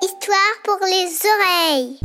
Histoire pour les oreilles.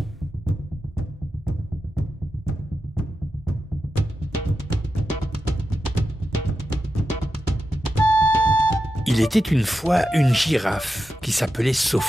Il était une fois une girafe qui s'appelait Sophie.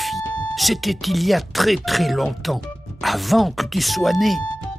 C'était il y a très très longtemps, avant que tu sois né,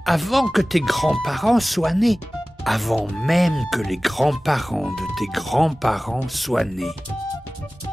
avant que tes grands-parents soient nés, avant même que les grands-parents de tes grands-parents soient nés.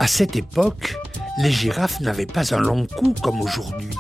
À cette époque, les girafes n'avaient pas un long cou comme aujourd'hui.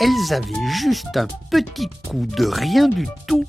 Elles avaient juste un petit cou de rien du tout,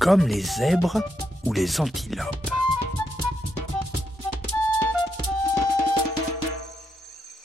comme les zèbres ou les antilopes.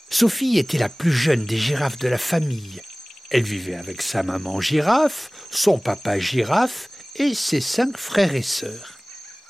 Sophie était la plus jeune des girafes de la famille. Elle vivait avec sa maman girafe, son papa girafe et ses cinq frères et sœurs.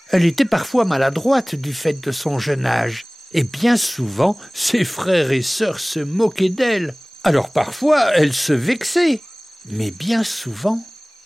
Elle était parfois maladroite du fait de son jeune âge, et bien souvent ses frères et sœurs se moquaient d'elle. Alors parfois elle se vexait, mais bien souvent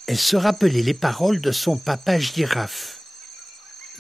elle se rappelait les paroles de son papa girafe.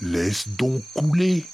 Laisse donc couler.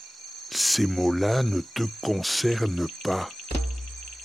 Ces mots-là ne te concernent pas.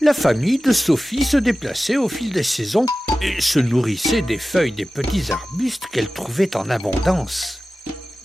La famille de Sophie se déplaçait au fil des saisons et se nourrissait des feuilles des petits arbustes qu'elle trouvait en abondance.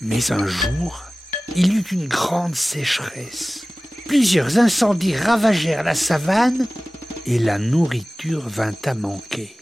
Mais un jour, il y eut une grande sécheresse. Plusieurs incendies ravagèrent la savane et la nourriture vint à manquer.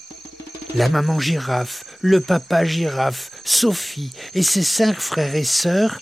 La maman girafe, le papa girafe, Sophie et ses cinq frères et sœurs,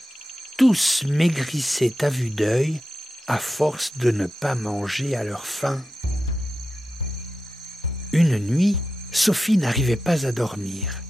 tous maigrissaient à vue d'œil à force de ne pas manger à leur faim. Une nuit, Sophie n'arrivait pas à dormir.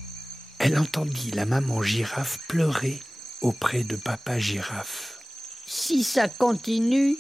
Elle entendit la maman girafe pleurer auprès de papa girafe. Si ça continue,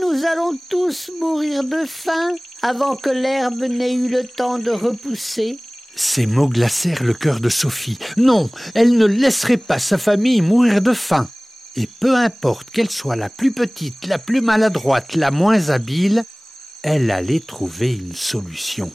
nous allons tous mourir de faim avant que l'herbe n'ait eu le temps de repousser. Ces mots glacèrent le cœur de Sophie. Non, elle ne laisserait pas sa famille mourir de faim. Et peu importe qu'elle soit la plus petite, la plus maladroite, la moins habile, elle allait trouver une solution.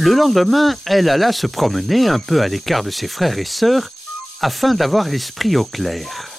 Le lendemain, elle alla se promener un peu à l'écart de ses frères et sœurs afin d'avoir l'esprit au clair.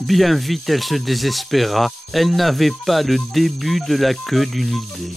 Bien vite elle se désespéra, elle n'avait pas le début de la queue d'une idée.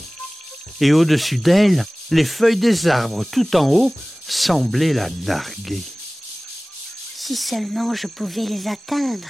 Et au-dessus d'elle, les feuilles des arbres tout en haut semblaient la narguer. Si seulement je pouvais les atteindre.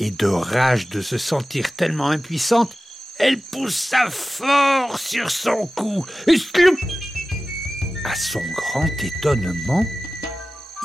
Et de rage de se sentir tellement impuissante, elle poussa fort sur son cou. Et sloup À son grand étonnement,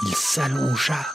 il s'allongea.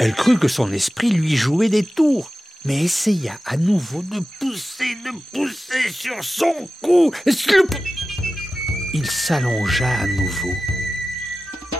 Elle crut que son esprit lui jouait des tours, mais essaya à nouveau de pousser, de pousser sur son cou. Il s'allongea à nouveau.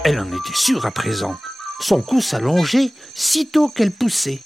Elle en était sûre à présent. Son cou s'allongeait sitôt qu'elle poussait.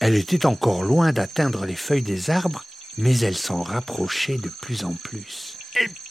Elle était encore loin d'atteindre les feuilles des arbres, mais elle s'en rapprochait de plus en plus.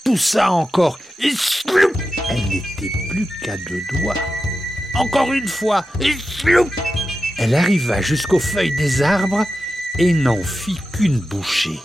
Poussa encore, et sloup Elle n'était plus qu'à deux doigts. Encore une fois, et sloup Elle arriva jusqu'aux feuilles des arbres et n'en fit qu'une bouchée.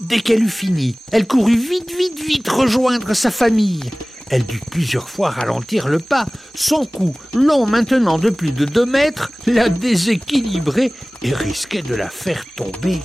Dès qu'elle eut fini, elle courut vite, vite, vite rejoindre sa famille. Elle dut plusieurs fois ralentir le pas. Son cou, long maintenant de plus de deux mètres, la déséquilibrait et risquait de la faire tomber.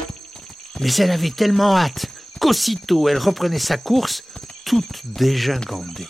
Mais elle avait tellement hâte qu'aussitôt elle reprenait sa course, toute dégingandée.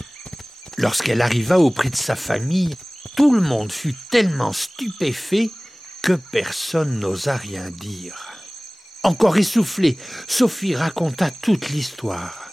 Lorsqu'elle arriva auprès de sa famille, tout le monde fut tellement stupéfait que personne n'osa rien dire. Encore essoufflée, Sophie raconta toute l'histoire.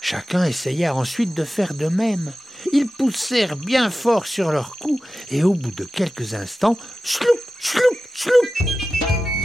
Chacun essaya ensuite de faire de même. Ils poussèrent bien fort sur leur cou et au bout de quelques instants, sloup, sloup, sloup,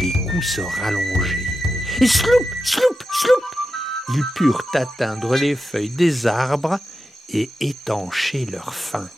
les coups se rallongeaient. Et sloup, sloup, sloup, ils purent atteindre les feuilles des arbres et étancher leur faim.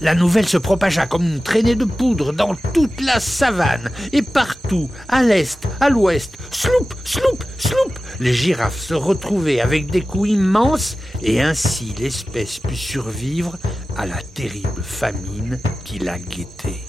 La nouvelle se propagea comme une traînée de poudre dans toute la savane et partout, à l'est, à l'ouest, sloup, sloup, sloup, les girafes se retrouvaient avec des coups immenses et ainsi l'espèce put survivre à la terrible famine qui la guettait.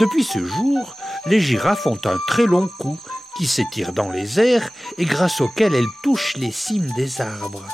Depuis ce jour, les girafes ont un très long cou qui s'étire dans les airs et grâce auquel elles touchent les cimes des arbres.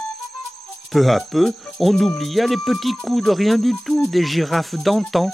Peu à peu, on oublia les petits coups de rien du tout des girafes d'antan.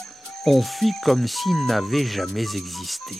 On fit comme s'ils n'avaient jamais existé.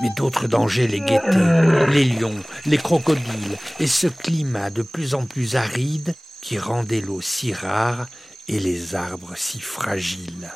Mais d'autres dangers les guettaient, les lions, les crocodiles, et ce climat de plus en plus aride qui rendait l'eau si rare et les arbres si fragiles.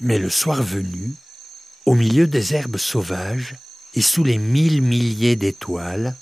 Mais le soir venu, au milieu des herbes sauvages et sous les mille milliers d'étoiles,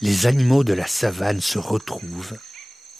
les animaux de la savane se retrouvent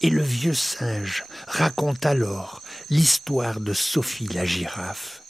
et le vieux singe raconte alors l'histoire de Sophie la girafe,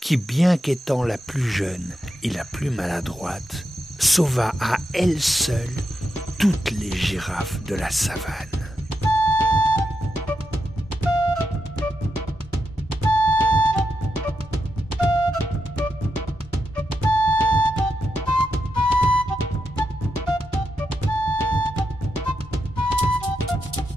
qui, bien qu'étant la plus jeune et la plus maladroite, sauva à elle seule toutes les girafes de la savane.